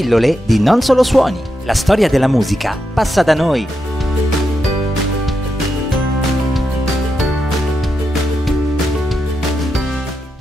Pillole di Non Solo Suoni. La storia della musica passa da noi.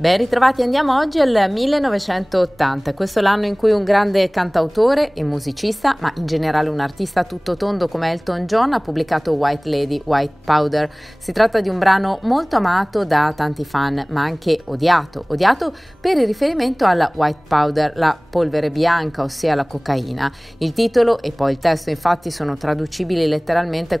Ben ritrovati, andiamo oggi al 1980, questo l'anno in cui un grande cantautore e musicista, ma in generale un artista tutto tondo come Elton John ha pubblicato White Lady, White Powder. Si tratta di un brano molto amato da tanti fan, ma anche odiato, odiato per il riferimento alla white powder, la polvere bianca, ossia la cocaina. Il titolo e poi il testo infatti sono traducibili letteralmente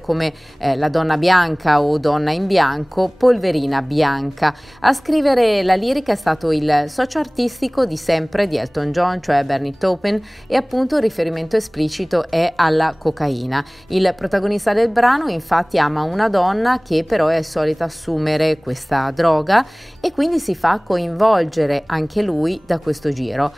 come eh, la donna bianca o donna in bianco, polverina bianca. A scrivere la lirica lirica è stato il socio artistico di sempre di Elton John, cioè Bernie Taupin, e appunto il riferimento esplicito è alla cocaina. Il protagonista del brano infatti ama una donna che però è solita assumere questa droga e quindi si fa coinvolgere anche lui da questo giro.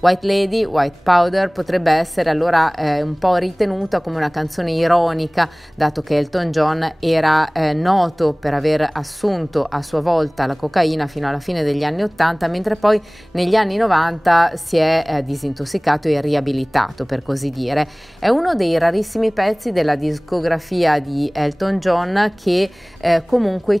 White Lady, White Powder potrebbe essere allora eh, un po' ritenuta come una canzone ironica, dato che Elton John era eh, noto per aver assunto a sua volta la cocaina fino alla fine degli anni anni 80, mentre poi negli anni 90 si è eh, disintossicato e riabilitato, per così dire. È uno dei rarissimi pezzi della discografia di Elton John che eh, comunque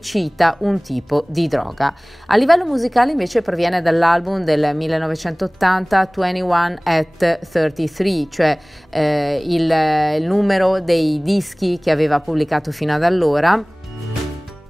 cita un tipo di droga. A livello musicale invece proviene dall'album del 1980 21 at 33, cioè eh, il, il numero dei dischi che aveva pubblicato fino ad allora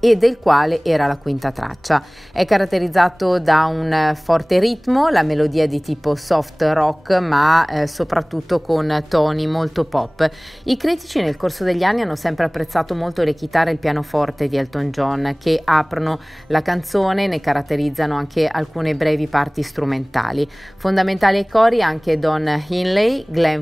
e del quale era la quinta traccia. È caratterizzato da un forte ritmo, la melodia di tipo soft rock, ma eh, soprattutto con toni molto pop. I critici nel corso degli anni hanno sempre apprezzato molto le chitarre e il pianoforte di Elton John, che aprono la canzone, ne caratterizzano anche alcune brevi parti strumentali. Fondamentali ai cori anche Don Hinley, Glenn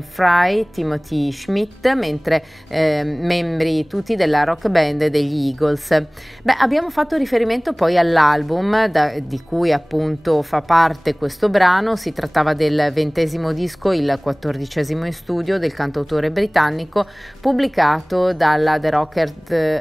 Fry, Timothy Schmidt, mentre eh, membri tutti della rock band degli Eagles. Beh, abbiamo fatto riferimento poi all'album da, di cui appunto fa parte questo brano, si trattava del ventesimo disco, il quattordicesimo in studio del cantautore britannico, pubblicato dalla The Rocker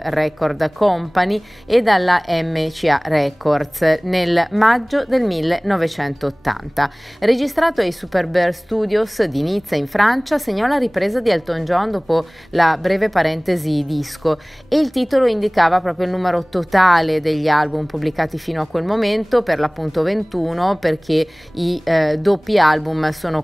Record Company e dalla MCA Records nel maggio del 1980. Registrato ai Super Bear Studios di Nizza in Francia, segnò la ripresa di Elton John dopo la breve parentesi disco e il titolo indicava proprio il numero totale degli album pubblicati fino a quel momento, per l'appunto 21, perché i eh, doppi album sono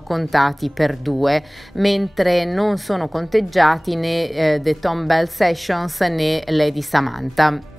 contati per due, mentre non sono conteggiati né eh, The Tom Bell Sessions né Lady Samantha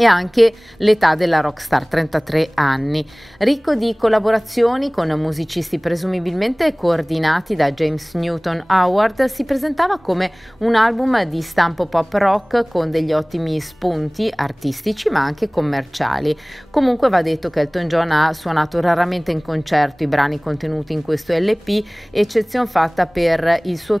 e anche l'età della rockstar, 33 anni. Ricco di collaborazioni con musicisti presumibilmente coordinati da James Newton Howard, si presentava come un album di stampo pop rock con degli ottimi spunti artistici ma anche commerciali. Comunque va detto che Elton John ha suonato raramente in concerto i brani contenuti in questo LP, eccezione fatta per il suo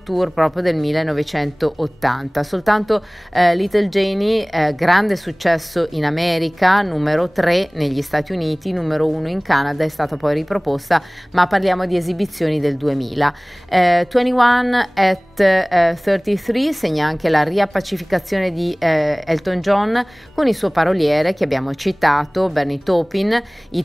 tour proprio del 1980. Soltanto eh, Little Janie, eh, grande successo in America, numero 3 negli Stati Uniti, numero 1 in Canada, è stata poi riproposta, ma parliamo di esibizioni del 2000. Eh, 21 at eh, 33 segna anche la riappacificazione di eh, Elton John con il suo paroliere che abbiamo citato, Bernie Taupin. I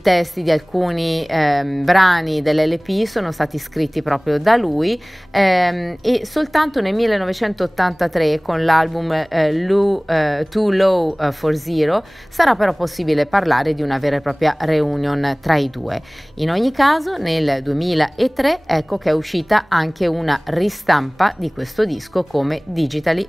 testi di alcuni ehm, brani dell'LP sono stati scritti proprio da lui ehm, e soltanto nel 1983 con l'album eh, eh, Too Low eh, for Zero sarà però possibile parlare di una vera e propria reunion tra i due. In ogni caso nel 2003 ecco che è uscita anche una ristampa di questo disco come digitally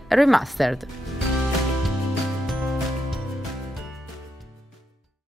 remastered.